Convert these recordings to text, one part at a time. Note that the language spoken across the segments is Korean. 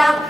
시작!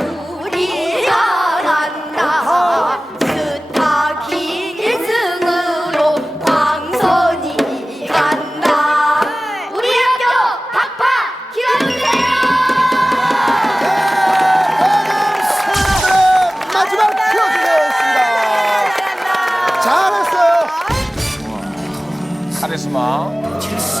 Nuits.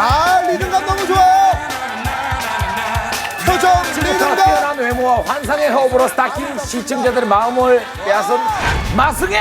아 리듬감 너무 좋아요. 표정 지금부터 리듬감. 뛰어난 외모와 환상의 호흡으로 스타킹 시청자들의 마음을 빼앗은 마승의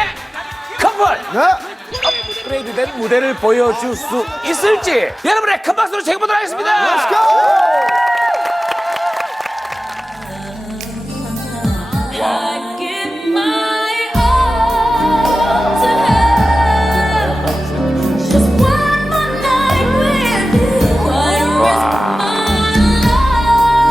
커플. 네. 업그레이드된 무대를 보여줄 수 있을지 여러분의 큰 박수로 챙겨보도록 하겠습니다. I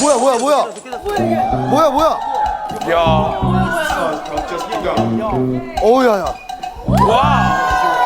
뭐야 뭐야 뭐야. 뭐야 뭐야. 야, 오야야. 와,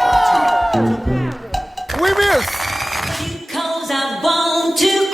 위미스. Cause I want to.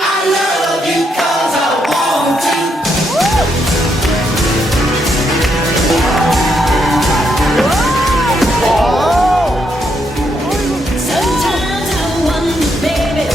Sometimes I wonder, baby,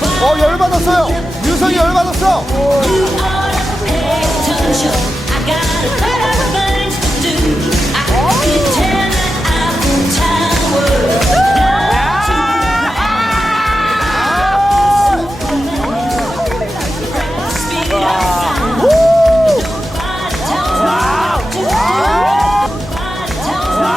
why 어 열받았어요. 유성이 열받았어.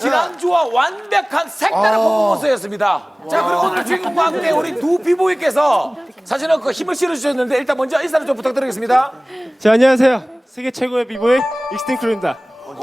지난주와 완벽한 색다른 퍼포먼스였습니다. 자, 그리고 오늘 주인공과 함께 우리 두 비보이께서 사실은 그 힘을 실어주셨는데 일단 먼저 인사를 좀 부탁드리겠습니다. 자 안녕하세요 세계 최고의 비보이 익스틴 크루입니다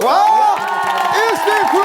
와. 일스틸 크루.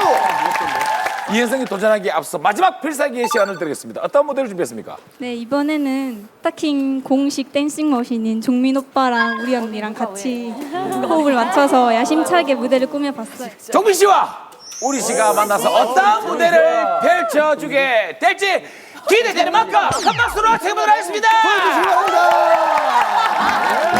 이현성이 도전하기에 앞서 마지막 필살기의 시간을 드리겠습니다. 어떤 무대를 준비했습니까? 네 이번에는 스타킹 공식 댄싱 머신인 종민 오빠랑 우리 언니랑 같이 호흡을 맞춰서 야심차게 무대를 꾸며봤어요. 종민 씨와 우리 씨가 만나서 어떤 무대를 펼쳐주게 될지 기대되는 만큼 큰 박수로 챙겨보도록 하겠습니다.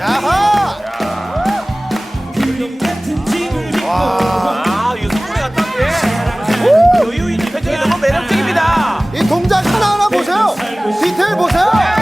야하. 아, 유성군의 어떤 게 여유 있는 표정이 너무 매력적입니다. 이 동작 하나하나 보세요. 디테일 보세요.